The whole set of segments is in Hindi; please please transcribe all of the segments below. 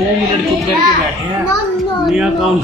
दो मिनट चुप करके बैठे हैं। No, no, नया काम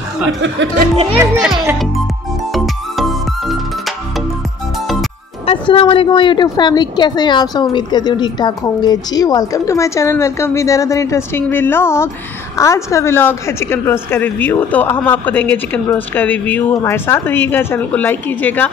वालेकुम यूट्यूब फैमिली कैसे हैं आप सब? उम्मीद करती हूँ ठीक ठाक होंगे जी welcome to my channel welcome with another interesting vlog आज का व्लॉग है चिकन रोस्ट का रिव्यू तो हम आपको देंगे चिकन रोस्ट का रिव्यू हमारे साथ रहिएगा चैनल को लाइक कीजिएगा।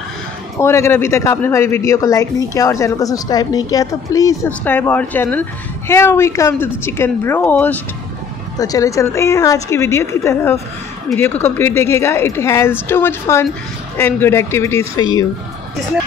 और अगर अभी तक आपने हमारी वीडियो को लाइक नहीं किया और चैनल को सब्सक्राइब नहीं किया तो प्लीज़ सब्सक्राइब आवर चैनल है we come to the chicken roast तो चले, चलते हैं आज की वीडियो की तरफ़। वीडियो को कंप्लीट देखिएगा। It has too much fun and good activities for you जिसमें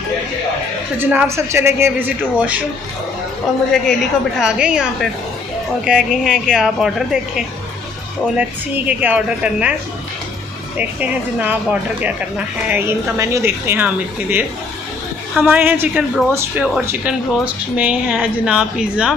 तो जनाब सब चले गए विज़िट टू वॉशरूम और मुझे अकेली को बिठा गए यहाँ पर और कह गए हैं कि आप ऑर्डर देखें। तो लेट्स सी कि क्या ऑर्डर करना है। देखते हैं जनाब ऑर्डर क्या करना है। इनका मेन्यू देखते हैं हम इतनी देर हम आए हैं चिकन ब्रोस्ट पे और चिकन ब्रोस्ट में है जनाब पिज़्ज़ा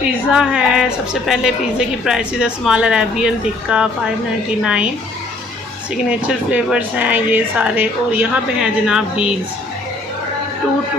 पिज़्ज़ा है। सबसे पहले पिज़्ज़े की प्राइस है small Arabian tikka five ninety nine signature flavours हैं ये सारे। और यहाँ पे हैं जनाब deals two two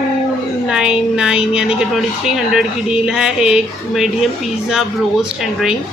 nine nine यानी कि ट्वेंटी थ्री हंड्रेड की डील है। एक medium pizza broast and drink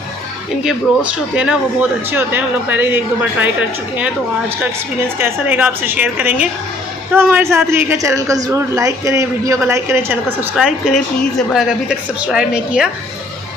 इनके ब्रोस्ट होते हैं ना, वो बहुत अच्छे होते हैं। हम लोग पहले एक दो बार ट्राई कर चुके हैं। तो आज का एक्सपीरियंस कैसा रहेगा, आपसे शेयर करेंगे। तो हमारे साथ रहिएगा चैनल को ज़रूर लाइक करें वीडियो को लाइक करें चैनल को सब्सक्राइब करें प्लीज़ अगर अभी तक सब्सक्राइब नहीं किया,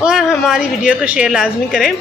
और हमारी वीडियो को शेयर लाजमी करें।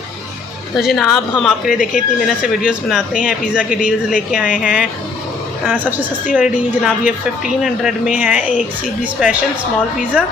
तो जनाब, हम आपके लिए देखें इतनी मेहनत से वीडियोस बनाते हैं पिज़्ज़ा की डील्स लेके आए हैं। सबसे सस्ती वाली डील जनाब ये फिफ्टीन हंड्रेड में है, एक C B special small pizza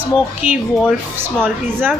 smoky wolf small pizza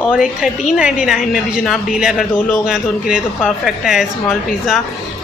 और एक थर्टीन नाइन्टी नाइन में भी जनाब डील है। अगर दो लोग हैं तो उनके लिए तो परफेक्ट है स्मॉल पिज़्ज़ा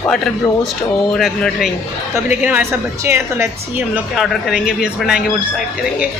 वाटर ब्रोस्ट और रेगुलर ड्रिंक तो अभी लेकिन हमारे साथ बच्चे हैं तो लेट्स सी हम लोग क्या ऑर्डर करेंगे अभी हस्बैंड आएँगे, वो डिसाइड करेंगे।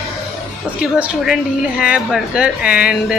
उसके बाद स्टूडेंट डील है burger and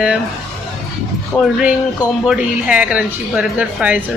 cold drink combo deal है क्रंची बर्गर फ्राइज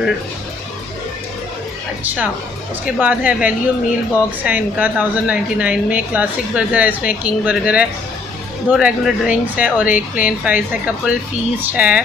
अच्छा। उसके बाद है वैल्यू मील बॉक्स है इनका थाउज़ेंड नाइन्टी नाइन में। क्लासिक बर्गर है, इसमें किंग बर्गर है। दो रेगुलर ड्रिंक्स है और एक प्लेन फ्राइज है। कपल फीस्ट है।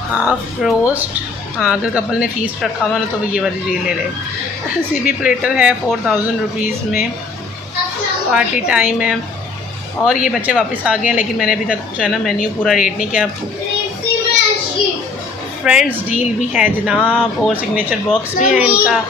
हाफ़ रोस्ट हाँ अगर कपल ने फ़ीस रखा हुआ ना तो वो ये वाली डील ले रहे। सी बी प्लेटर है फोर थाउज़ेंड रुपीज़ में। पार्टी टाइम है। और ये बच्चे वापस आ गए हैं, लेकिन मैंने अभी तक जो है ना मेन्यू पूरा रेट नहीं किया। फ्रेंड्स डील भी है, जनाब, और सिग्नेचर बॉक्स भी है इनका।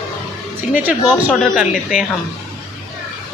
सिग्नेचर बॉक्स ऑर्डर कर लेते हैं हम।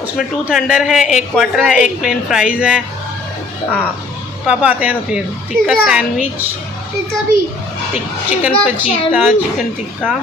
उसमें टू थंडर है, एक क्वार्टर है, एक प्लेन फ्राइज़ है। हाँ पापा आते हैं तो फिर। टिक्का सैंडविच। चिकन पचीता चिकन टिक्का।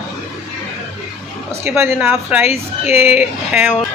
उसके बाद जनाब फ्राइज़ के हैं और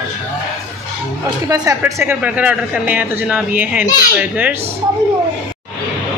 उसके बाद सेपरेट से अगर बर्गर ऑर्डर करने हैं तो जनाब ये हैं इनके बर्गर्स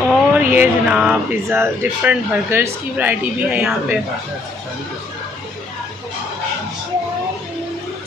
और ये जनाब पिज़्ज़ा डिफरेंट बर्गर्स की वैरायटी भी है यहाँ पे।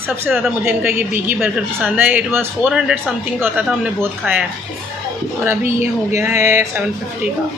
सबसे ज़्यादा मुझे इनका ये बिगी बर्गर पसंद है। इट वाज 400 समथिंग का होता था हमने बहुत खाया है। और अभी ये हो गया है 750 का।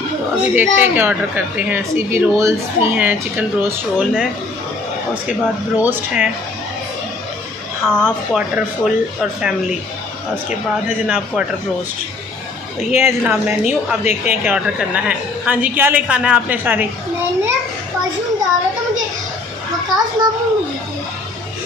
तो अभी देखते हैं क्या ऑर्डर करते हैं। सी बी रोल्स भी हैं चिकन रोस्ट रोल है। और उसके बाद ब्रोस्ट है हाफ़ क्वार्टर फुल और फैमिली और उसके बाद है जनाब क्वार्टर ब्रोस्ट तो ये है जनाब मेन्यू अब देखते हैं क्या ऑर्डर करना है। हाँ जी क्या ले खाना है आपने सारे? मैंने मुझे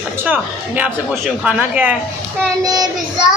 अच्छा मैं आपसे पूछ रही हूँ खाना क्या है? मैंने पिज़्ज़ा।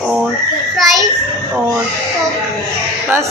और फ्राइज और बस।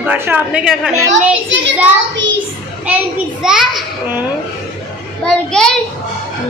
उगाशा आपने क्या खाना है? मैंने pizza piece and pizza hmm, burger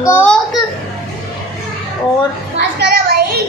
coke और भाई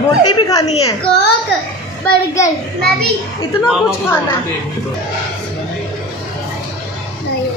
बोटी। भी खानी है? कोक बर्गर मैं भी। इतना कुछ खाना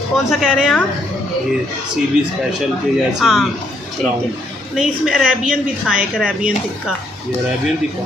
कौन सा कह रहे हैं आप? ये सीबी स्पेशल के जैसे हाँ भी क्राउन है नहीं इसमें अरेबियन भी था एक अरेबियन टिक्का। ये Arabian tikka.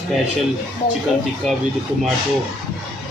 Special chicken tikka with tomato.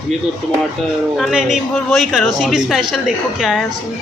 ये तो टमाटर हाँ, और नहीं नहीं वो वही करो सी भी स्पेशल देखो क्या है उसमें।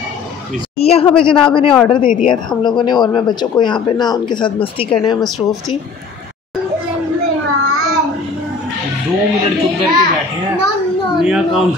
यहाँ पे जनाब मैंने ऑर्डर दे दिया था हम लोगों ने और मैं बच्चों को यहाँ पे ना उनके साथ मस्ती करने में मसरूफ़ थी। दो मिनट चुप करके बैठे हैं। नया काम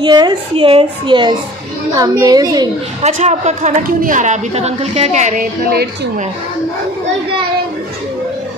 यस यस यस अमेजिंग अच्छा आपका खाना क्यों नहीं आ रहा? अभी तक अंकल क्या कह रहे हैं? इतना लेट क्यों है?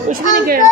कुछ भी नहीं कह रहे।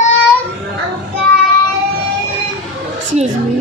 एक्सक्यूज मी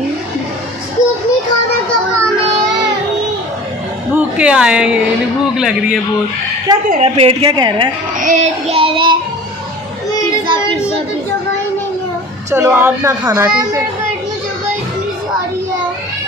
भूख के आए हैं ये इन्हें भूख लग रही है बहुत। क्या कह रहा है? पेट क्या कह रहा है? चलो आप ना खाना ठीक है?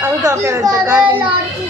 अभी तो आपके जगह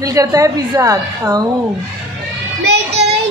दिल करता है पिज़्ज़ा। खाऊं।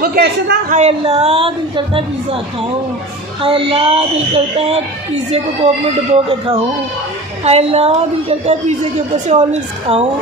वो कैसे था? हाय अल्लाह दिल करता है पिज़्ज़ा खाऊं। हाय अल्लाह दिल करता है पिज़्ज़े को कोक में डुबो के खाऊं। हाय अल्लाह दिल करता है पिज़्ज़े के ऊपर से ऑलिव्स खाऊं।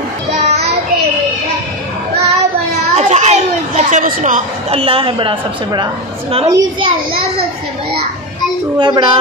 अच्छा अच्छा वो सुनाओ अल्लाह है बड़ा सबसे बड़ा। सुना अल्लाह सबसे बड़ा। तू है बड़ा।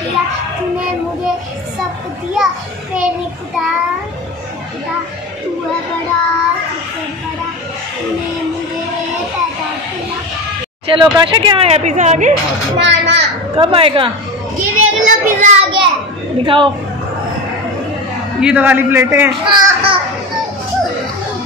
पैदा किया तूने मुझे सब दिया। मेरे खुदा खुदा तू है बड़ा सबसे बड़ा तूने मुझे पैदा किया। चलो काशा क्या है? पिज़्ज़ा आ गया? ना ना। कब आएगा? ये देख लो पिज्जा आ गया। दिखाओ। ये तो खाली प्लेटें हैं।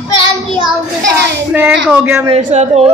प्रैंक हो गया। प्रैंक हो गया मेरे साथ। ओ।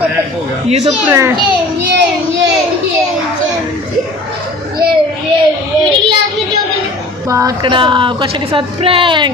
हो ये तो प्रैंक भी पाकड़ा काशा के साथ प्रैंक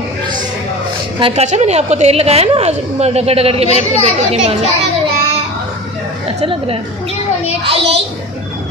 हाँ काशा मैंने आपको तेल लगाया ना आज डगड़ डगड़ के मैंने अपने बेटे के अच्छा लग रहा है। अच्छा लग रहा है? थोड़ी अच्छी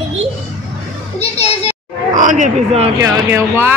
लगी मुझे तेरे से आ गया पिज्जा आ गया आ गया वाह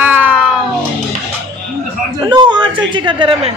नो हाँ चिका गर्म है।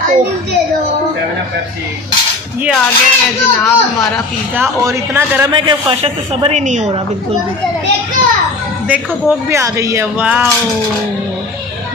ये आ गया है जनाब हमारा पिज़्ज़ा और इतना गर्म है कि काशा से सब्र ही नहीं हो रहा बिल्कुल भी। देखो। देखो कोक भी आ गई है। वाह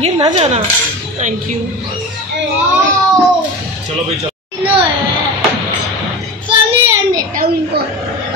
ये ना जाना। थैंक यू चलो भाई चलो। नो देता हूँ इनको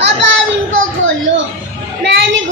पापा अब इनको खोलो। मैं नहीं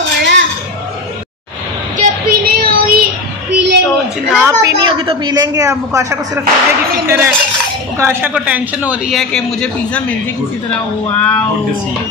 जब पीनी होगी पी लेंगे। तो पीनी होगी तो पी लेंगे। अब मुकाशा को सिर्फ़ पिज़्ज़े की फ़िक्र है। मुकाशा को टेंशन हो रही है कि मुझे पिज़्ज़ा मिल जाए किसी तरह। वाह Good to see you.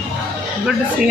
Good see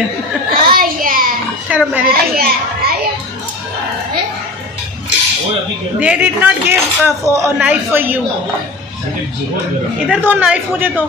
चलो मैंने they did not give knife for you इधर दो नाइफ मुझे दो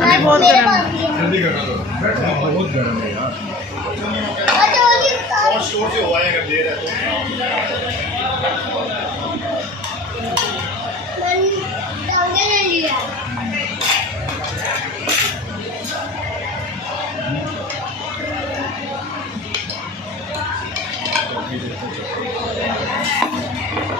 अभी बहुत गर्म है।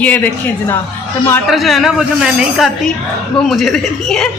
ये देखिए जनाब टमाटर जो है ना वो जो मैं नहीं खाती वो मुझे दे दिए हैं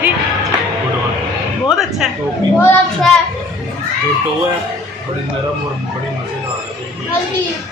जी। बहुत अच्छा है। बहुत अच्छा है जो टो है बड़ी नरम और बड़ी मज़ेदार।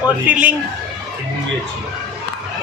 और फीलिंग भी अच्छी। है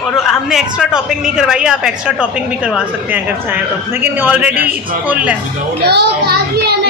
और हमने एक्स्ट्रा टॉपिंग नहीं करवाई आप एक्स्ट्रा टॉपिंग भी करवा सकते हैं अगर चाहें तो। लेकिन ऑलरेडी इट्स फुल है।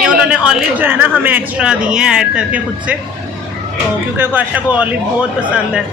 ये उन्होंने ऑलिव जो है ना हमें एक्स्ट्रा दिए हैं ऐड करके खुद से। तो क्योंकि काशा को ऑलिव बहुत पसंद है।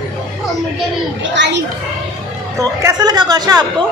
तो कैसा लगा काशा आपको?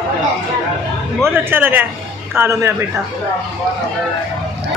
बहुत अच्छा लगा है। खा लो मेरा बेटा।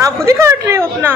आप खुद ही काट रहे हो अपना?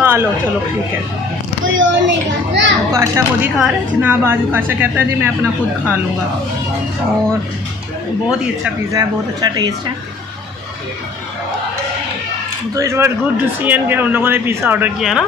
खा लो चलो ठीक है। कोई और नहीं खाता काशा खुद ही खा रहे हैं। जनाब, आज काशा कहता है, जी, मैं अपना खुद खा लूँगा। और बहुत ही अच्छा पिज़्ज़ा है, बहुत अच्छा टेस्ट है। तो इस बार गुड डिसीज़न के हम लोगों ने पिज़्ज़ा ऑर्डर किया ना।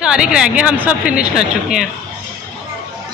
शारिक रह गए, हम सब फिनिश कर चुके हैं।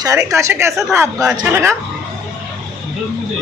शारिक काशा कैसा था आपका? अच्छा लगा?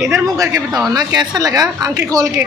इधर मुँह करके बताओ ना, कैसा लगा? आँखें खोल के।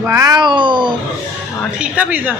वाह हाँ ठीक था पिज़्ज़ा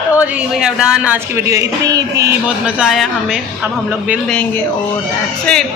तो जी वी हैव डन आज की वीडियो इतनी ही थी, बहुत मज़ा आया हमें। अब हम लोग बिल देंगे और दैट्स इट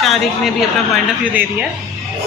शारिक ने भी अपना पॉइंट ऑफ़ व्यू दे दिया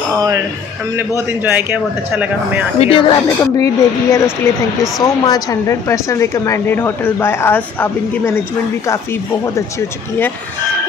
और हमने बहुत इन्जॉय किया, बहुत अच्छा लगा हमें आके। वीडियो अगर आपने कंप्लीट देख लिया तो उसके लिए thank you so much hundred percent recommended hotel by us अब इनकी मैनेजमेंट भी काफ़ी बहुत अच्छी हो चुकी है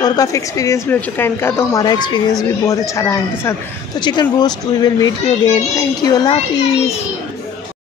और काफ़ी एक्सपीरियंस भी हो चुका है इनका तो हमारा एक्सपीरियंस भी बहुत अच्छा रहा है इनके साथ। तो chicken roast we will meet you again thank you अल्लाह हाफिज़